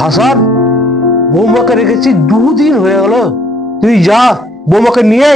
হাসান বৌমাকে রেখেছি দুদিন হয়ে গেল। তুই যা বৌমাকে নিয়ে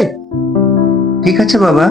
ঠিক আছে বাবা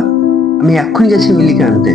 আমি এক্ষুনি যাচ্ছি মিলিকে আনতে।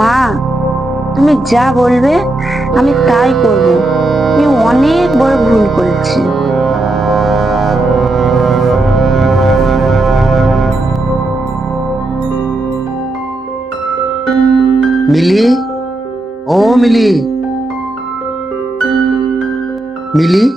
মা তুমি যা বলবে আমি তাই করব। আমি অনেক বড় ভুল করেছি। মিলি? ও মিলি। মিলি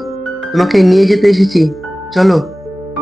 তোমাকে নিয়ে যেতে এসেছি। চলো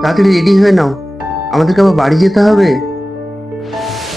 তাড়াতাড়ি রেডি হয়ে নাও। আমাদেরকে আবার বাড়ি যেতে হবে?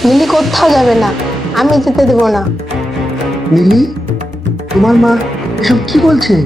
মিলি কোথাও যাবে না। আমি যেতে দেবো না। মিলি তোমার মা এসব কি বলছে?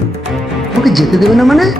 তোমাকে যেতে দেবে না মানে?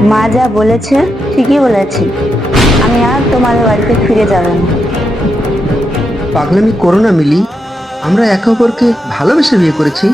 মা যা বলেছে ঠিকই বলেছে। আমি আর তোমাদের বাড়িতে ফিরে যাব না। পাগলামি করো না মিলি। আমরা একে অপরকে ভালোবেসে বিয়ে করেছি।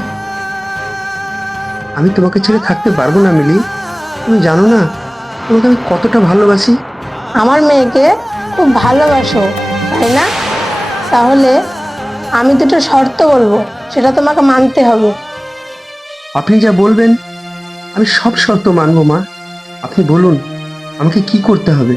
আমি তোমাকে ছেড়ে থাকতে পারব না মিলি। তুমি জানো না তোমাকে আমি কতটা ভালোবাসি। আমার মেয়েকে খুব ভালোবাসো তাই না? তাহলে আমি দুটো শর্ত বলব সেটা তোমাকে মানতে হবে। আপনি যা বলবেন আমি সব শর্ত মানবো মা। আপনি বলুন আমাকে কি করতে হবে?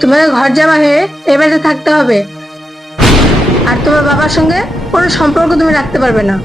তোমাকে ঘর জামা হয়ে এ বাড়িতে থাকতে হবে। আর তোমার বাবার সঙ্গে কোনো সম্পর্ক তুমি রাখতে পারবে না।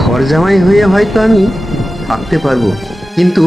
ঘর জামাই হয়ে হয়তো আমি থাকতে পারব কিন্তু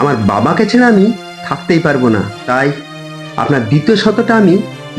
আমার বাবাকে ছেড়ে আমি থাকতেই পারব না। তাই আপনার দ্বিতীয় শতটা আমি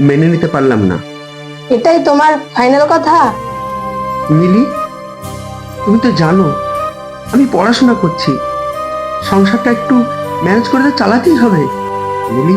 মেনে নিতে পারলাম না। এটাই তোমার ফাইনাল কথা? মিলি তুমি তো জানো আমি পড়াশোনা করছি। সংসারটা একটু ম্যানেজ করে চালাতেই হবে। মিলি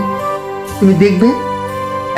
তুমি দেখবে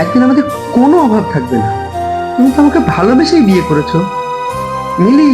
একদিন আমাদের কোনো অভাব থাকবে না। তুমি তো আমাকে ভালোবেসেই বিয়ে করেছ। মিলি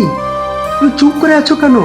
তুমি চুপ করে আছো কেন?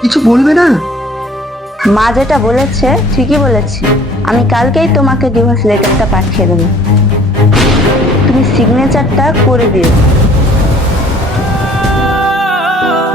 কিছু বলবে না? মা যেটা বলেছে ঠিকই বলেছে। আমি কালকেই তোমাকে ডিভোর্স লেটারটা পাঠিয়ে দেবো। তুমি সিগনেচারটা করে দিও।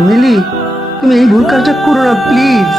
মিলি তুমি এই ভুল কাজটা করো না প্লিজ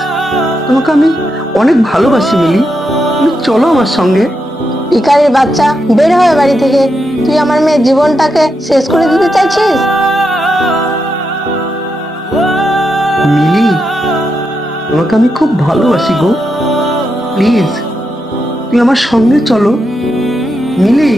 তোমাকে আমি অনেক ভালোবাসি মিলি। তুমি চলো আমার সঙ্গে। ভিকারির বাচ্চা বের হয় বাড়ি থেকে, তুই আমার মেয়ের জীবনটাকে শেষ করে দিতে চাইছিস? মিলি, তোমাকে আমি খুব ভালোবাসি গো। প্লিজ, তুমি আমার সঙ্গে চলো। মিলি,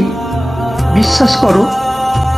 বিশ্বাস করো,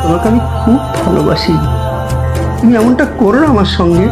তোমাকে আমি খুব ভালোবাসি। তুমি এমনটা করো আমার সঙ্গে।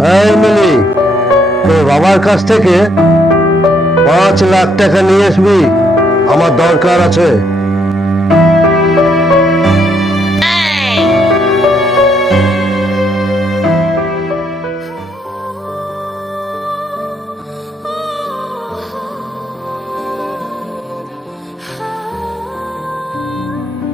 হ্যাঁ মিলি তোর বাবার কাছ থেকে পাঁচ লাখ টাকা নিয়ে আসবি। আমার দরকার আছে।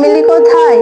মিলি কোথায়?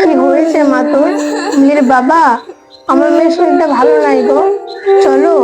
কি হয়েছে মা তোর? মিলির বাবা আমার মেয়ের শরীরটা ভালো নাই গো। চলো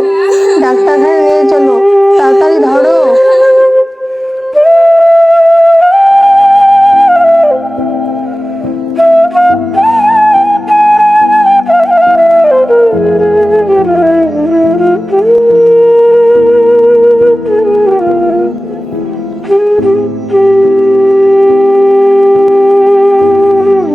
ডাক্তারখানে নিয়ে চলো। তাড়াতাড়ি ধরো।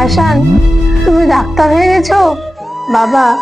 হাসান তুমি ডাক্তার হয়ে গেছো? বাবা,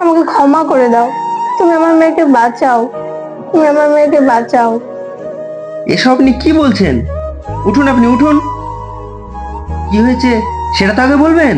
আমাকে ক্ষমা করে দাও। তুমি আমার মেয়েকে বাঁচাও। তুমি আমার মেয়েকে বাঁচাও। এসব আপনি কি বলছেন? উঠুন আপনি, উঠুন। কি হয়েছে? সেটা তো আগে বলবেন।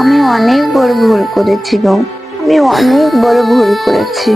আমি অনেক বড় ভুল করেছি গো। আমি অনেক বড় ভুল করেছি।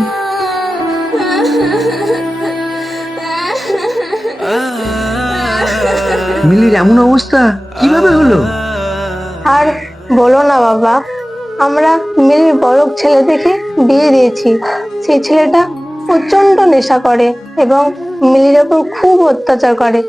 মিলির এমন অবস্থা? কীভাবে হলো? আর বলো না বাবা আমরা মিলির বড় ছেলে দেখে বিয়ে দিয়েছি। সেই ছেলেটা প্রচণ্ড নেশা করে এবং মিলির ওপর খুব অত্যাচার করে।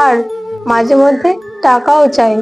আর মাঝে মধ্যে টাকাও চায়।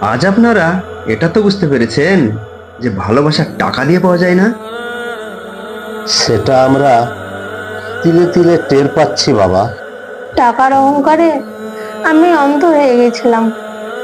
আজ আপনারা এটা তো বুঝতে পেরেছেন যে ভালোবাসা টাকা দিয়ে পাওয়া যায় না? সেটা আমরা তিলে তিলে টের পাচ্ছি বাবা। টাকার অহংকারে আমি অন্ধ হয়ে গেছিলাম।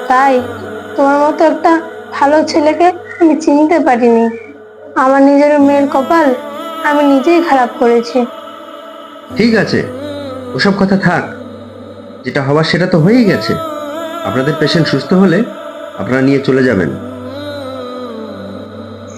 তাই তোমার মতো একটা ভালো ছেলেকে আমি চিনতে পারিনি। আমার নিজের মেয়ের কপাল আমি নিজেই খারাপ করেছি। ঠিক আছে ওসব কথা থাক। যেটা হবার সেটা তো হয়েই গেছে। আপনাদের পেশেন্ট সুস্থ হলে আপনারা নিয়ে চলে যাবেন।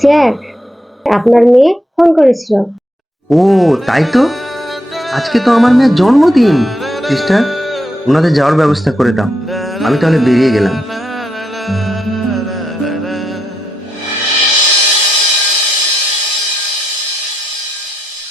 স্যার আপনার মেয়ে ফোন করেছিল। ও তাই তো? আজকে তো আমার মেয়ের জন্মদিন। সিস্টার ওনাদের যাওয়ার ব্যবস্থা করে দাও। আমি তাহলে বেরিয়ে গেলাম।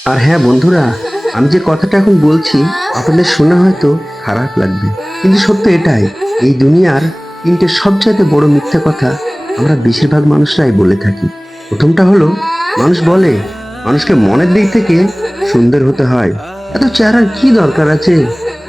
আর হ্যাঁ বন্ধুরা আমি যে কথাটা এখন বলছি আপনাদের শোনা হয়তো খারাপ লাগবে। কিন্তু সত্য এটাই এই দুনিয়ার তিনটে সবচাইতে বড় মিথ্যে কথা আমরা বেশিরভাগ মানুষরাই বলে থাকি। প্রথমটা হলো, মানুষ বলে, মানুষকে মনের দিক থেকে সুন্দর হতে হয়। এত চেহারার কি দরকার আছে?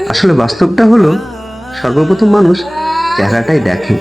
আসলে বাস্তবটা হলো, সর্বপ্রথম মানুষ চেহারাটাই দেখে।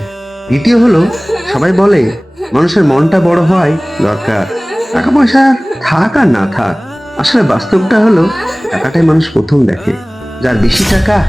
দ্বিতীয় হলো, সবাই বলে, মানুষের মনটা বড় হয়, দরকার। টাকা পয়সা থাক আর না থাক, আসলে বাস্তবটা হলো, টাকাটাই মানুষ প্রথম দেখে। যার বেশি টাকা,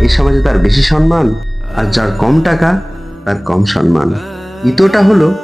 এই সমাজে তার বেশি সম্মান। আর যার কম টাকা, তার কম সম্মান। দ্বিতীয়টা হলো,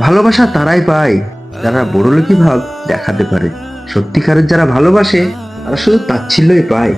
ভালোবাসা তারাই পায়, যারা বড়লোকি ভাব দেখাতে পারে। সত্যিকারের যারা ভালোবাসে, তারা শুধু তাচ্ছিল্যই পায়।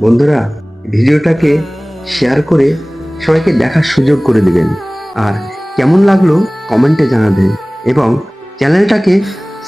বন্ধুরা, ভিডিওটাকে শেয়ার করে সবাইকে দেখার সুযোগ করে দিবেন। আর কেমন লাগল কমেন্টে জানাবেন এবং চ্যানেলটাকে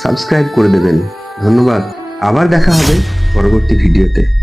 সাবস্ক্রাইব করে দেবেন। ধন্যবাদ। আবার দেখা হবে পরবর্তী ভিডিওতে।